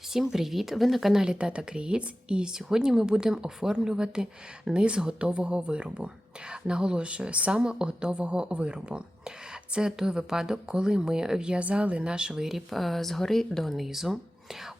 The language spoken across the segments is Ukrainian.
Всім привіт! Ви на каналі Тата Крієць і сьогодні ми будемо оформлювати низ готового виробу. Наголошую, саме готового виробу. Це той випадок, коли ми в'язали наш виріб е, згори до низу.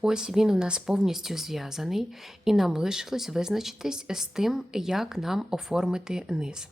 Ось він у нас повністю зв'язаний, і нам лишилось визначитись з тим, як нам оформити низ.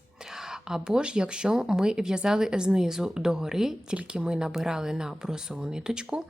Або ж якщо ми в'язали знизу догори, тільки ми набирали на бросову ниточку,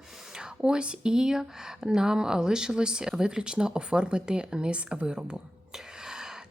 ось і нам лишилось виключно оформити низ виробу.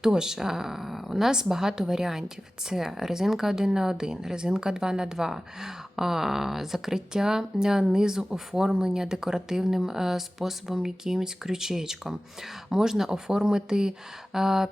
Тож, у нас багато варіантів: це резинка 1 на 1, резинка 2 на 2, закриття низу оформлення декоративним способом, якимось крючечком. Можна оформити,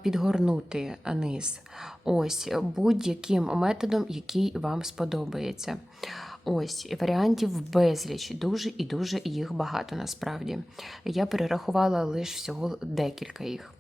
підгорнути низ. Ось будь-яким методом, який вам сподобається. Ось варіантів безліч, дуже і дуже їх багато насправді. Я перерахувала лише всього декілька їх.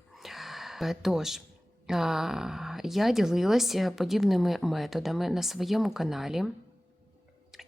Е, Тож, я ділилася подібними методами на своєму каналі,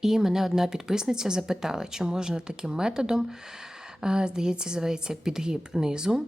і мене одна підписниця запитала, чи можна таким методом, здається, зветься підгиб низу,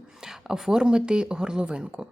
оформити горловинку.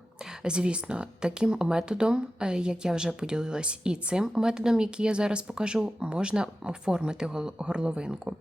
Звісно, таким методом, е, як я вже поділилась, і цим методом, який я зараз покажу, можна оформити горловинку.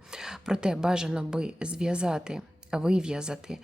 Проте бажано би зв'язати, вив'язати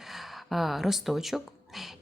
росточок,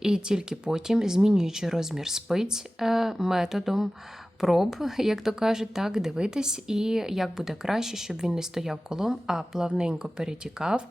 і тільки потім, змінюючи розмір спиць е, методом проб, як то кажуть, так, дивитись, і як буде краще, щоб він не стояв колом, а плавненько перетікав.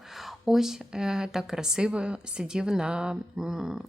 Ось е, так красиво сидів на,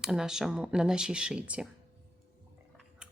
нашому, на нашій шийці.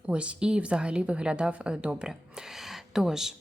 Ось, і взагалі виглядав е, добре. Тож,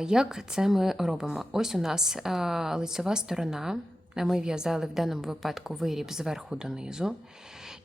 як це ми робимо? Ось у нас а, лицьова сторона. Ми в'язали в даному випадку виріб зверху донизу,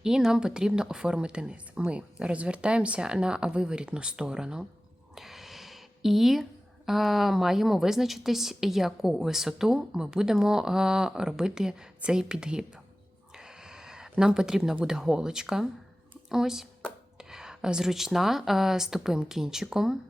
і нам потрібно оформити низ. Ми розвертаємося на виворітну сторону і а, маємо визначитись, яку висоту ми будемо а, робити цей підгиб. Нам потрібна буде голочка, ось, зручна, а, з тупим кінчиком.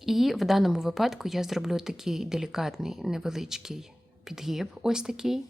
І в даному випадку я зроблю такий делікатний невеличкий підгиб, ось такий.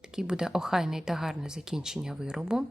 Такий буде охайний та гарне закінчення виробу.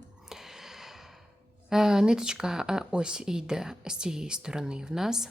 Е, Ниточка е, ось йде з цієї сторони в нас.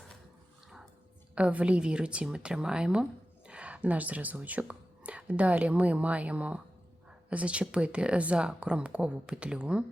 Е, В лівій руці ми тримаємо наш зразочок. Далі ми маємо зачепити за кромкову петлю,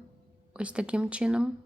ось таким чином,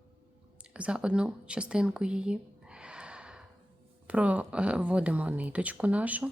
за одну частинку її. Проводимо ниточку нашу.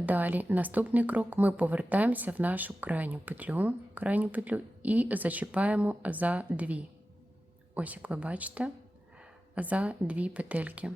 Далі, наступний крок, ми повертаємося в нашу крайню петлю, крайню петлю і зачіпаємо за дві. Ось, як ви бачите, за дві петельки.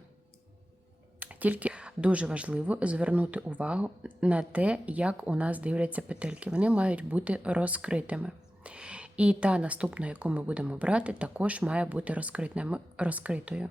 Тільки дуже важливо звернути увагу на те, як у нас дивляться петельки. Вони мають бути розкритими. І та наступна, яку ми будемо брати, також має бути розкритою.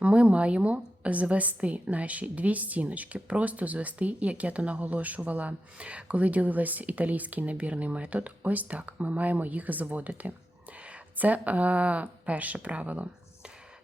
Ми маємо звести наші дві стіночки, просто звести, як я то наголошувала, коли ділилась італійський набірний метод. Ось так ми маємо їх зводити. Це е, перше правило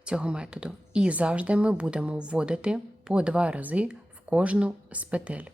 цього методу. І завжди ми будемо вводити по два рази в кожну з петель.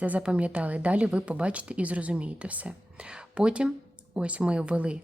Це запам'ятали. Далі ви побачите і зрозумієте все. Потім, ось ми ввели,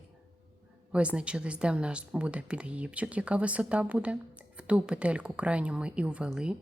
визначились, де в нас буде підгібчик, яка висота буде. В ту петельку крайню ми і ввели.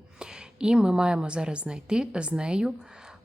І ми маємо зараз знайти з нею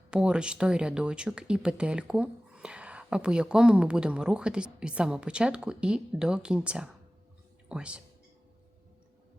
поруч той рядочок і петельку, по якому ми будемо рухатись від самого початку і до кінця. Ось.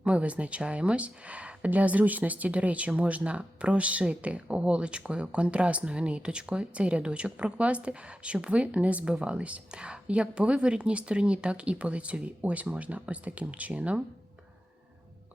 Ми визначаємось. Для зручності, до речі, можна прошити голочкою контрастною ниточкою цей рядочок прокласти, щоб ви не збивались. Як по виворітній стороні, так і по лицьовій. Ось можна ось таким чином,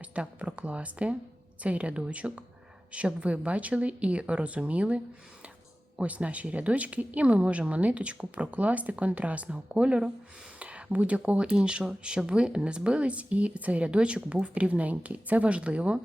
ось так прокласти цей рядочок, щоб ви бачили і розуміли ось наші рядочки, і ми можемо ниточку прокласти контрастного кольору будь-якого іншого, щоб ви не збились і цей рядочок був рівненький. Це важливо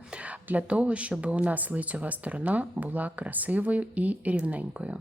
для того, щоб у нас лицьова сторона була красивою і рівненькою.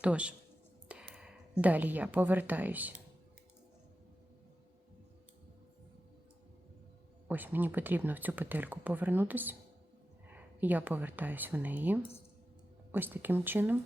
Тож, далі я повертаюсь. Ось мені потрібно в цю петельку повернутися. Я повертаюсь в неї. ось таким чином.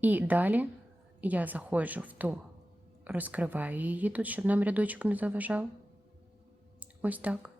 І далі я заходжу в ту, розкриваю її тут, щоб нам рядочок не заважав. Ось так.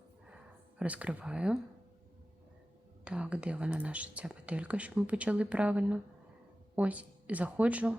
Розкриваю. Так, де вона наша ця петелька, щоб ми почали правильно. Ось, заходжу,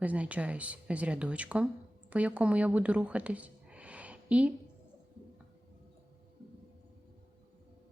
визначаюсь з рядочком, по якому я буду рухатись. І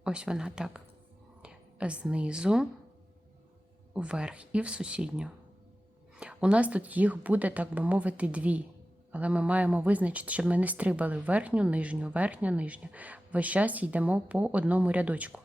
ось вона так. Знизу, вверх і в сусідню. У нас тут їх буде, так би мовити, дві. Але ми маємо визначити, щоб ми не стрибали верхню, нижню, верхня, нижня. Весь час йдемо по одному рядочку.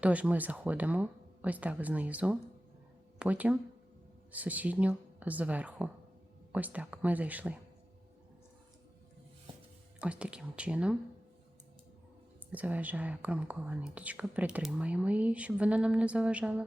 Тож ми заходимо ось так знизу, потім сусідню зверху. Ось так ми зайшли. Ось таким чином. Заважає кромкова ниточка, притримаємо її, щоб вона нам не заважала.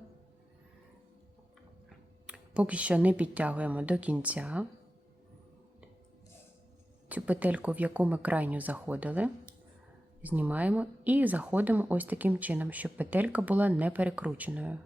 Поки що не підтягуємо до кінця цю петельку, в яку ми крайню заходили, знімаємо і заходимо ось таким чином, щоб петелька була не перекрученою.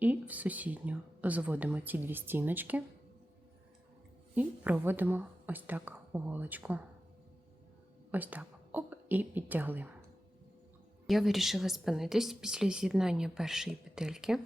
І в сусідню зводимо ці дві стіночки і проводимо ось так голочку. Ось так. Оп, і підтягли. Я вирішила спинитись після з'єднання першої петельки.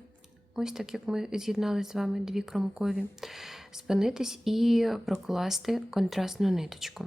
Ось так як ми з'єднали з вами дві кромкові, спинитись і прокласти контрастну ниточку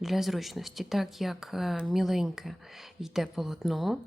для зручності, так як е, міленьке йде полотно,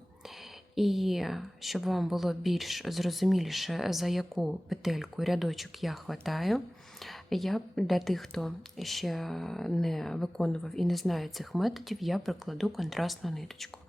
і щоб вам було більш зрозуміліше, за яку петельку рядочок я хватаю, я для тих, хто ще не виконував і не знає цих методів, я прикладу контрастну ниточку.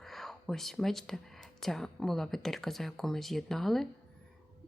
Ось, бачите, ця була петелька, за яку ми з'єднали.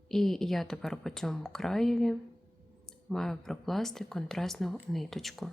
І я тепер по цьому краєві маю прокласти контрастну ниточку,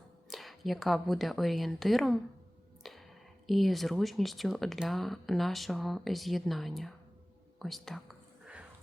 яка буде орієнтиром і зручністю для нашого з'єднання. Ось так.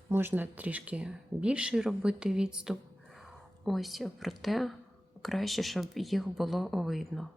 Можна трішки більший робити відступ. Ось, проте краще, щоб їх було видно.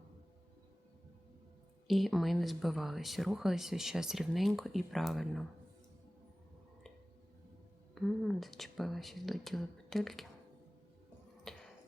І ми не збивалися, рухалися зараз рівненько і правильно. Зачепилася, злетіли петельки.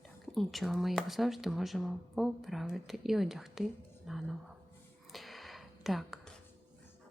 Так, нічого, ми їх завжди можемо поправити і одягти наново. Так,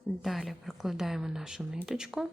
далі прикладаємо нашу ниточку,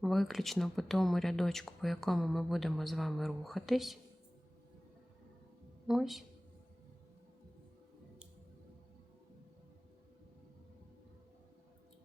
виключно по тому рядочку, по якому ми будемо з вами рухатись. Ось.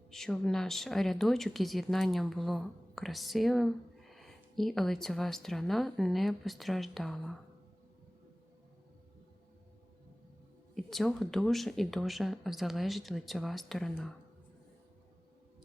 Щоб наш рядочок із з'єднанням було красивим і лицева сторона не постраждала. Від цього дуже і дуже залежить лицева сторона.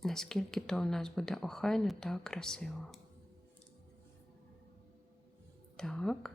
Наскільки то у нас буде охайно та красиво. Так.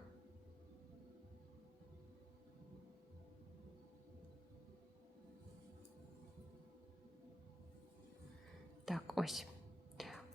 Так, ось.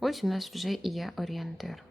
Ось у нас вже є орієнтир.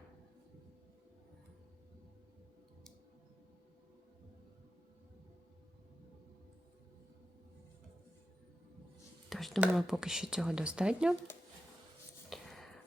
Тож, думаю, поки що цього достатньо.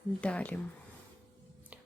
Далі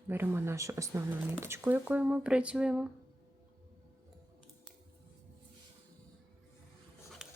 беремо нашу основну ниточку, якою ми працюємо.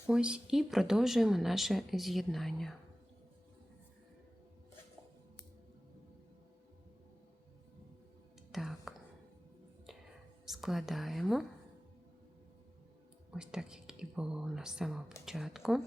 Ось і продовжуємо наше з'єднання. Так, складаємо, ось так, як і було у нас з самого початку.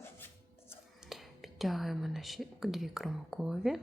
Підтягуємо наші дві кромкові.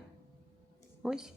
Ось.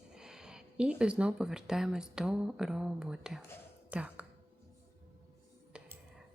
І знову повертаємось до роботи. Так.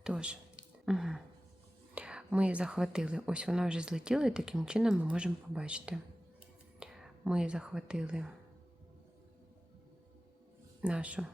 Тож, угу. ми захватили, ось вона вже злетіла, і таким чином ми можемо побачити. Ми захватили нашу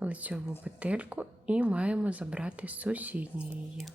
лицьову петельку і маємо забрати сусідню її.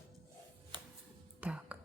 Так.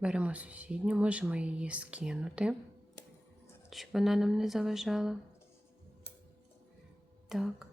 Беремо сусідню, можемо її скинути, щоб вона нам не заважала. Так.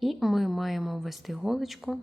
І ми маємо ввести голочку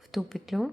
в ту петлю,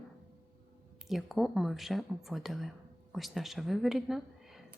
яку ми вже обводили. Ось наша виворітна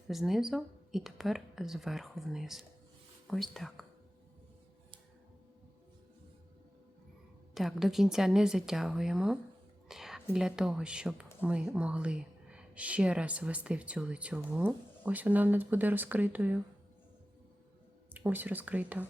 знизу і тепер зверху вниз. Ось так. Так, до кінця не затягуємо для того, щоб ми могли ще раз ввести в цю лицьову. Ось вона в нас буде розкритою. Ось розкрита.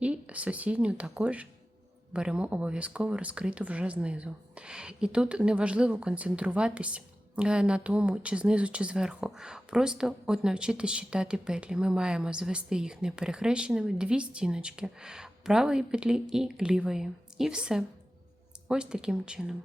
І сусідню також беремо обов'язково розкриту вже знизу. І тут неважливо концентруватись на тому, чи знизу, чи зверху. Просто от навчитись читати петлі. Ми маємо звести їх неперехрещеними, дві стіночки правої петлі і лівої. І все. Ось таким чином.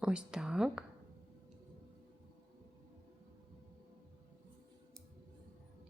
Ось так.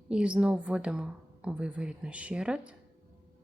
І знову вводимо виворітну ще раз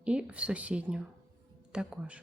і в сусідню також.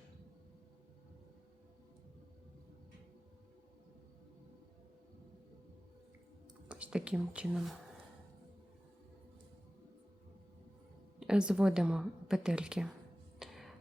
Таким чином. Зводимо петельки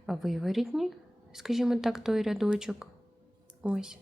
виворітні, скажімо так, той рядочок. Ось,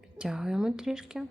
підтягуємо трішки.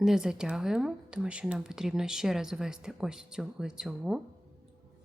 Не затягуємо, тому що нам потрібно ще раз ввести ось цю лицьову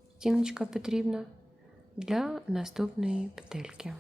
стіночка потрібна для наступної петельки.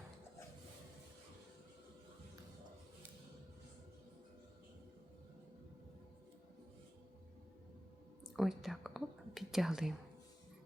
Ось так, оп, підтягли.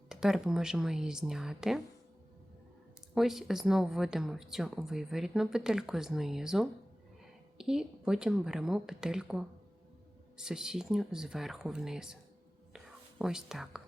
Тепер ми можемо її зняти. Ось знову вводимо в цю виворітну петельку знизу, і потім беремо петельку сусідню зверху вниз. Ось так.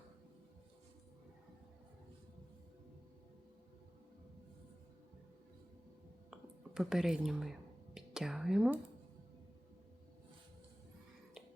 Попередню ми підтягуємо.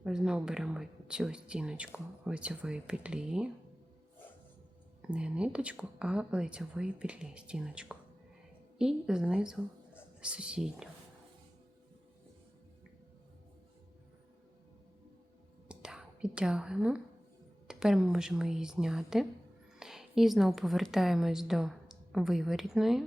Знову беремо цю стіночку лицьової петлі, не ниточку, а лицьової петлі стіночку. І знизу сусідню. Так, підтягуємо. Тепер ми можемо її зняти. І знову повертаємось до виворітної.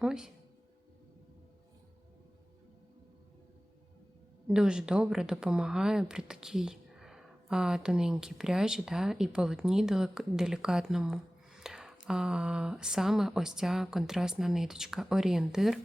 Ось. Дуже добре допомагає при такій а, тоненькій пряжі да, і полотні делікатному. А, Саме ось ця контрастна ниточка, орієнтир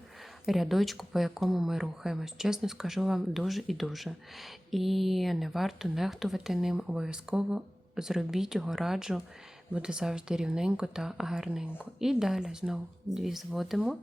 рядочку, по якому ми рухаємось. Чесно скажу вам, дуже і дуже. І не варто нехтувати ним, обов'язково зробіть його раджу, буде завжди рівненько та гарненько. І далі знову дві зводимо.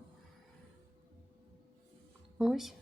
Ось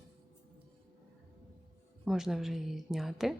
можна вже її зняти.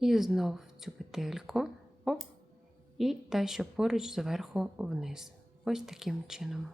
І знов цю петельку, оп, і та, що поруч зверху вниз. Ось таким чином.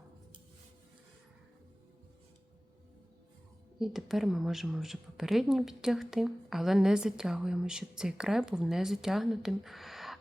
І тепер ми можемо вже попередньо підтягти, але не затягуємо, щоб цей край був не затягнутим,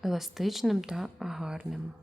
еластичним та гарним.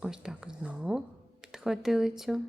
Ось так знову підхватили цю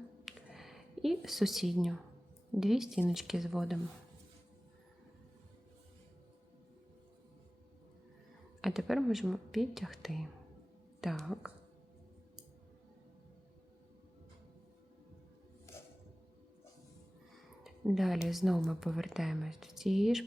і сусідню дві стіночки зводимо. А тепер можемо підтягти. Так. Далі знову ми повертаємось до цієї ж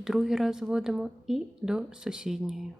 другий раз зводимо і до сусідньої.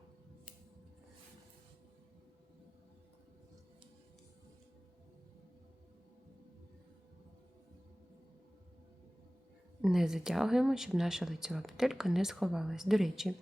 Не затягуємо, щоб наша лицева петелька не сховалась. До речі,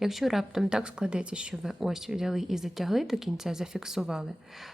якщо раптом так складеться, що ви ось взяли і затягли до кінця, зафіксували,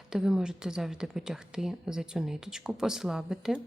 то ви можете завжди потягти за цю ниточку, послабити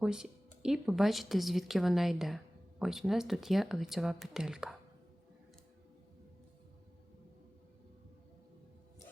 ось, і побачити, звідки вона йде. Ось у нас тут є лицева петелька.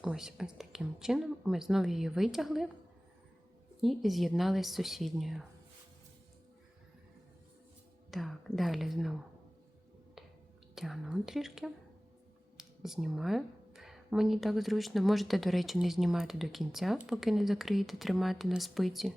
Ось ось таким чином ми знову її витягли і з'єднали з сусідньою. Так, далі знову тягну трішки, знімаю. Мені так зручно. Можете, до речі, не знімати до кінця, поки не закриєте, тримати на спиці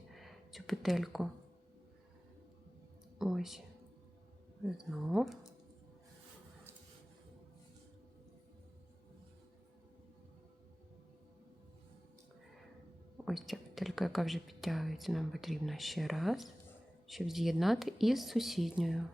цю петельку. Ось, знову. Ось ця петелька, яка вже підтягується, нам потрібна ще раз щоб з'єднати із сусідньою.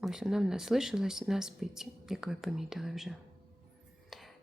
Ось вона в нас лишилась на спиці, як ви помітили вже.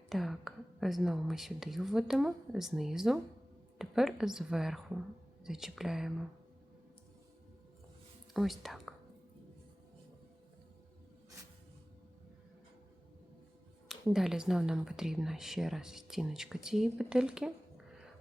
Так, знову ми сюди вводимо, знизу, тепер зверху зачіпляємо. Ось так. Далі знову нам потрібна ще раз стіночка цієї петельки.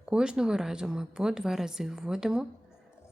Кожного разу ми по два рази вводимо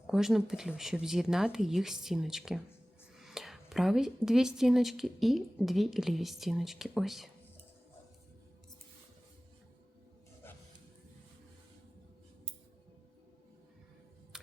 кожну петлю, щоб з'єднати їх стіночки. Праві дві стіночки і дві ліві стіночки. Ось.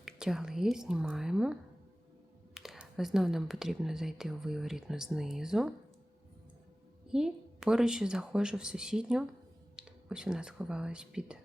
Підтягли, знімаємо. Знову нам потрібно зайти у виворітну знизу. І поруч заходжу в сусідню. Ось вона сховалась під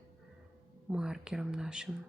маркером нашим.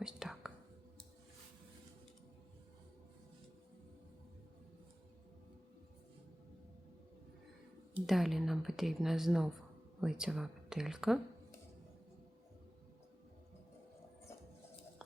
Ось так. Далі нам потрібна знов лицева петелька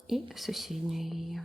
і сусідня її.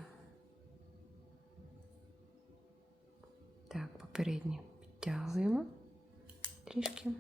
Так, попередні підтягуємо трішки.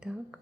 Так,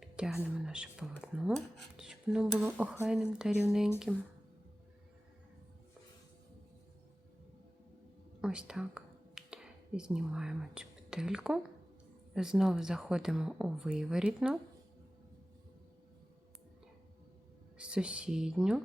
підтягнемо наше полотно, щоб воно було охайним та рівненьким. Ось так. І знімаємо цю петельку. Знову заходимо у виворітну, сусідню.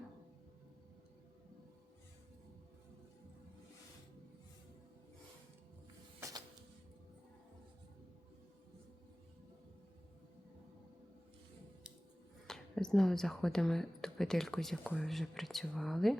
Знову заходимо в ту петельку, з якою вже працювали,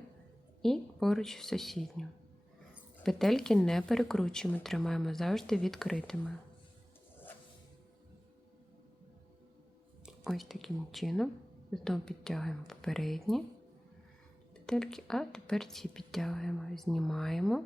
і поруч в сусідню. Петельки не перекручуємо, тримаємо завжди відкритими. Ось таким чином. Знову підтягуємо попередні петельки, а тепер ці підтягуємо, знімаємо.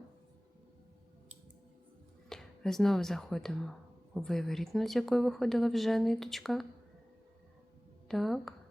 Знову заходимо у виворітну, з якої виходила вже ниточка. Так.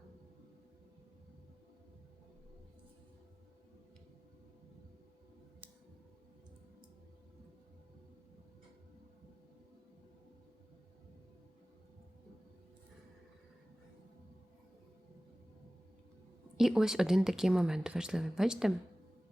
І ось один такий момент важливий. Бачите?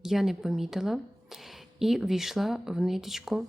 Я не помітила і війшла в ниточку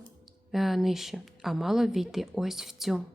е, нижче, а мало війти ось в цю.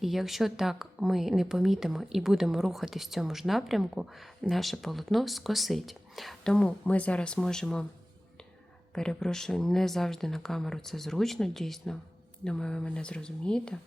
І якщо так ми не помітимо і будемо рухатись в цьому ж напрямку, наше полотно скосить. Тому ми зараз можемо, перепрошую, не завжди на камеру це зручно, дійсно. Думаю, ви мене зрозумієте.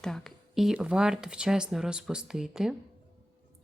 Так, і варто вчасно розпустити.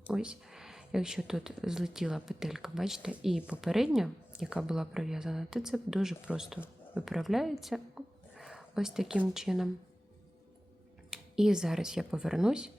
Ось. Якщо тут злетіла петелька, бачите, і попередня, яка була пров'язана, то це дуже просто виправляється ось таким чином. І зараз я повернусь,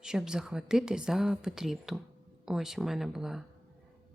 щоб захватити за потрібну. Ось у мене була,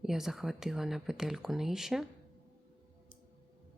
я захватила на петельку нижче,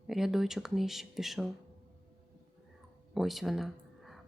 рядочок нижче пішов. Ось вона.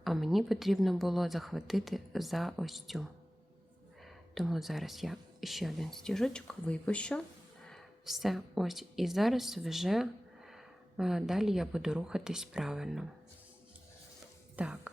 А мені потрібно було захватити за ось цю. Тому зараз я ще один стіжочок випущу. Все, ось. І зараз вже е, далі я буду рухатись правильно. Так.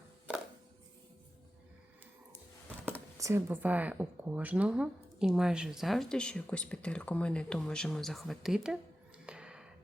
Це буває у кожного. І майже завжди, що якусь петельку ми не то можемо захватити.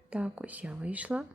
Так, ось я вийшла.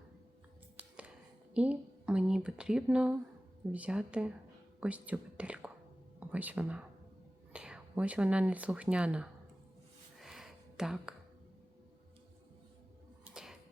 І мені потрібно взяти ось цю петельку. Ось вона. Ось вона неслухняна. Так.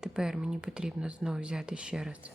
Тепер мені потрібно знову взяти ще раз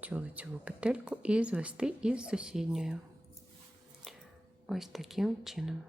цю лицеву петельку і звести із сусідньою. Ось таким чином.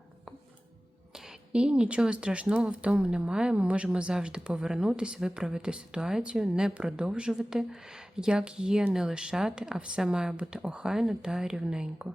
І нічого страшного в тому немає. Ми можемо завжди повернутися, виправити ситуацію, не продовжувати, як є, не лишати, а все має бути охайно та рівненько.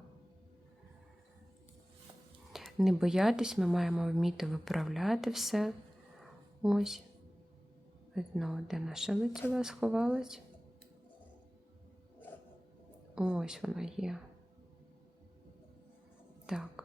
Не боятись, ми маємо вміти виправляти все. Ось. Знову, де наша лицева сховалась. Ось вона є. Так.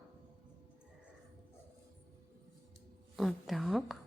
Отак.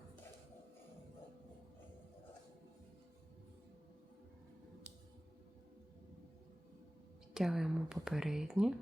Підтягуємо попереднє.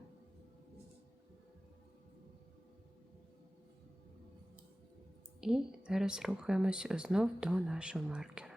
І зараз рухаємось знов до нашого маркера.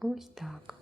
Ось так.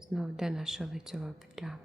Знов де наша лицьова петля.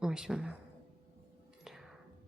Ось вона.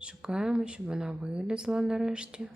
Шукаємо, щоб вона вилізла нарешті.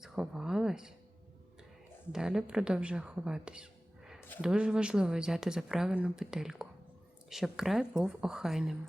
Сховалась. Далі продовжує ховатись. Дуже важливо взяти за правильну петельку, щоб край був охайним.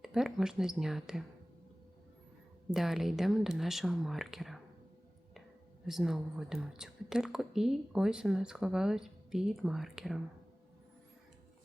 Тепер можна зняти. Далі йдемо до нашого маркера. Знову вводимо цю петельку і ось у нас сховалась під маркером.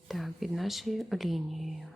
Так, під нашою лінією.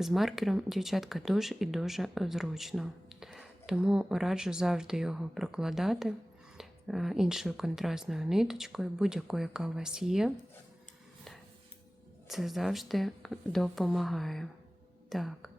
З маркером, дівчатка, дуже і дуже зручно. Тому раджу завжди його прокладати е, іншою контрастною ниточкою, будь-якою, яка у вас є. Це завжди допомагає. Так,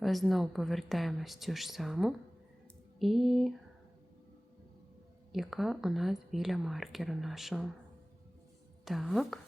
знову повертаємось цю ж саму, і яка у нас біля маркеру нашого. Так.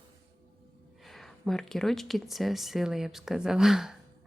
Маркерочки це сила, я б сказала.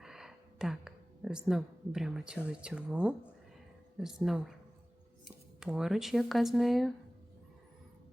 Так, знов беремо цю лицьову, знов поруч, яка з нею.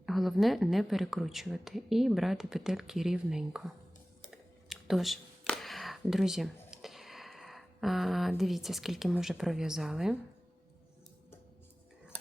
Головне не перекручувати і брати петельки рівненько. Тож, друзі, дивіться, скільки ми вже пров'язали.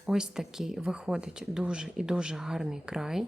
Ось такий виходить дуже і дуже гарний край.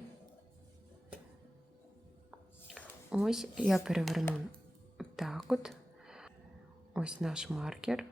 Ось я переверну так от, ось наш маркер.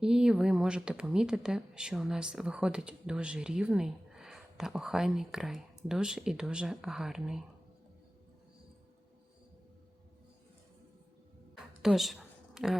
І ви можете помітити, що у нас виходить дуже рівний та охайний край. Дуже і дуже гарний. Тож,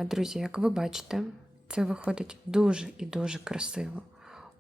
друзі, як ви бачите, це виходить дуже і дуже красиво.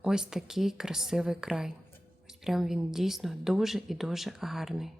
Ось такий красивий край. Ось прям він дійсно дуже і дуже гарний.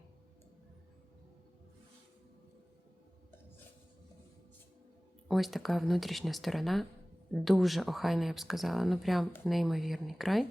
Ось така внутрішня сторона. Дуже охайна, я б сказала. Ну, прям неймовірний край.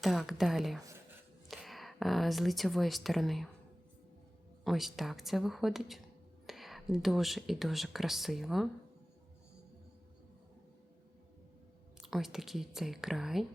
Так, далі. З лицевої сторони. Ось так це виходить. Дуже і дуже красиво. Ось такий цей край.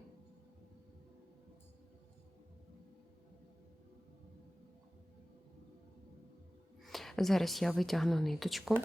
Зараз я витягну ниточку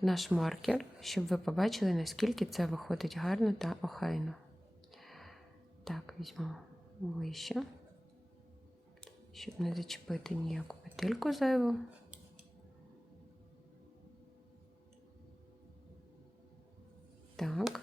наш маркер, щоб ви побачили, наскільки це виходить гарно та охайно. Так, візьму вище, щоб не зачепити ніяку петельку зайву. Так,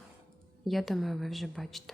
я думаю, ви вже бачите.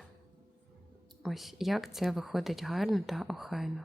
Ось як це виходить гарно та охайно.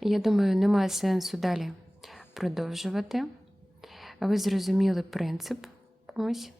Я думаю, немає сенсу далі продовжувати. Ви зрозуміли принцип. Ось.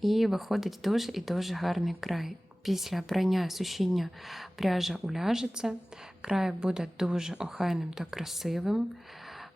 І виходить дуже і дуже гарний край. Після прання сушіння пряжа уляжеться, край буде дуже охайним та красивим.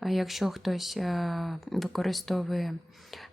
Якщо хтось е, використовує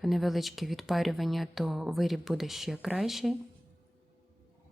невеличке відпарювання, то виріб буде ще кращий.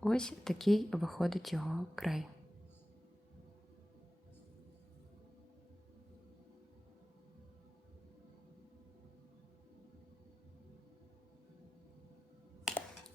Ось такий виходить його край.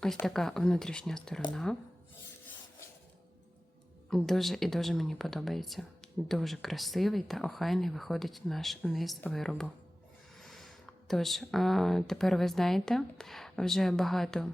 Ось така внутрішня сторона. Дуже і дуже мені подобається. Дуже красивий та охайний виходить наш низ виробу. Тож, тепер ви знаєте вже багато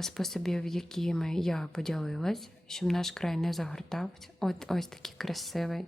способів, якими я поділилась, щоб наш край не загортався. От ось такий красивий.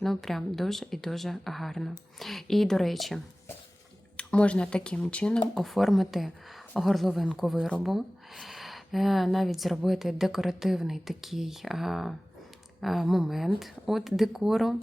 Ну, прям дуже і дуже гарно. І, до речі, можна таким чином оформити горловинку виробу, е, навіть зробити декоративний такий момент от декору.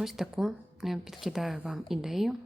Ось таку е, підкидаю вам ідею.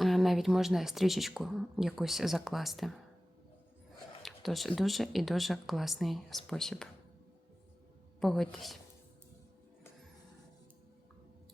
Е, Навіть можна стрічечку якусь закласти. Тож дуже і дуже класний спосіб. Погодьтесь.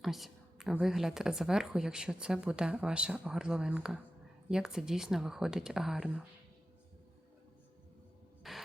Ось вигляд зверху, якщо це буде ваша горловинка. Як це дійсно виходить гарно.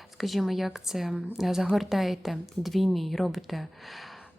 Скажімо, як це загортаєте двійний, робите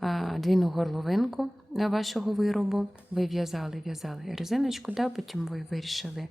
а, двійну горловинку вашого виробу. Ви в'язали, в'язали резиночку, да, потім ви вирішили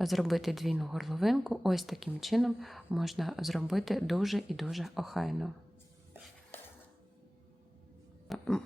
зробити двійну горловинку. Ось таким чином можна зробити дуже і дуже охайно.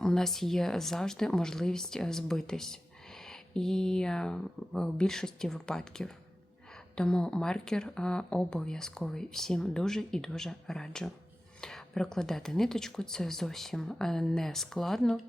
У нас є завжди можливість е, збитись, і е, в більшості випадків. Тому маркер е, обов'язковий. Всім дуже і дуже раджу. Прокладати ниточку це зовсім е, не складно,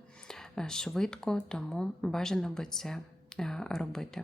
швидко, тому бажано би це робити.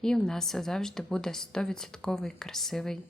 І в нас завжди буде 100% красивий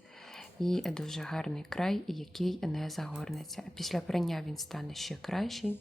і дуже гарний край, який не загорнеться. Після прання він стане ще кращий.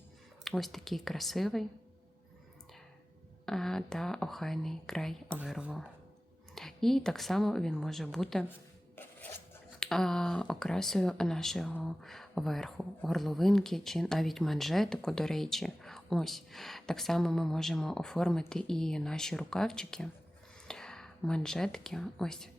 Ось такий красивий та охайний край виробу. І так само він може бути окрасою нашого верху, горловинки чи навіть манжетику, до речі. Ось. Так само ми можемо оформити і наші рукавчики, манжетки. Ось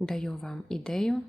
даю вам ідею,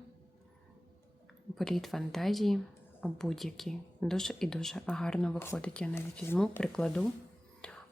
політ фантазії будь-який. Дуже і дуже гарно виходить. Я навіть візьму, прикладу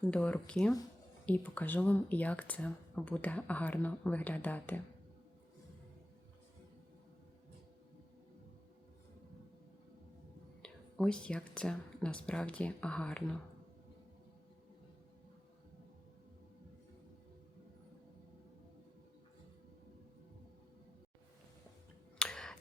до руки і покажу вам, як це буде гарно виглядати. Ось як це насправді гарно.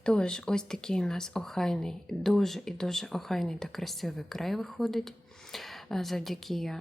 Тож, ось такий у нас охайний, дуже і дуже охайний та красивий край виходить. Завдяки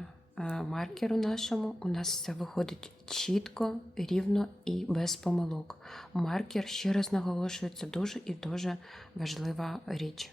маркеру нашому у нас все виходить чітко, рівно і без помилок. Маркер, ще раз наголошую, це дуже і дуже важлива річ.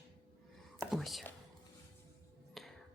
Ось.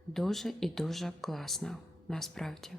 Дуже і дуже класно, насправді.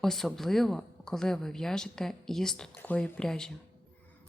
Особливо, коли ви в'яжете із тонкої пряжі.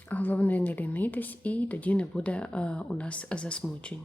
Головне не лінитись, і тоді не буде е, у нас засмучень.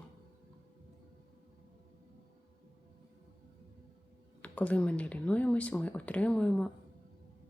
Коли ми не лінуємось, ми отримуємо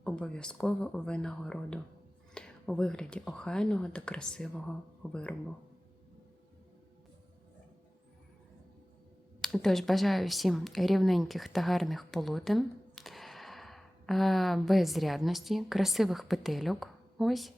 обов'язково винагороду у вигляді охайного та красивого виробу. Тож бажаю всім рівненьких та гарних полотен, е, без зрядності, красивих петельок. Ось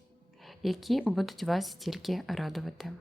які будуть вас тільки радувати.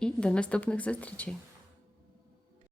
І до наступних зустрічей!